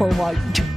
oh my god.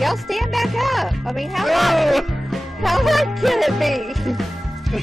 Y'all stand back up. I mean, how hard, how hard can it be? Wait,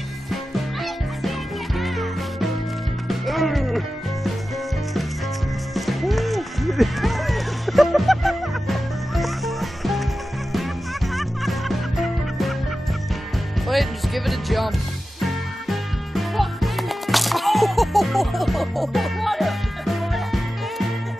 just give it a jump.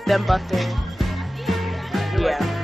Them busting. Yeah.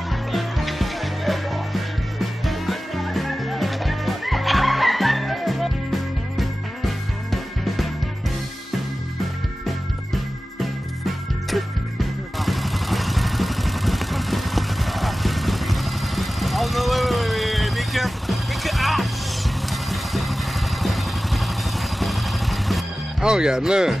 I don't got none.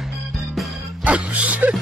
Oh shit.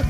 Ha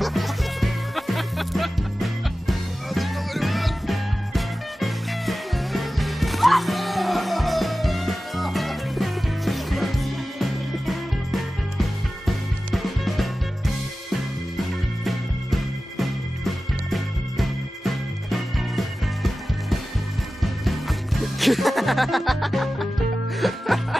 ha ha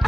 ha!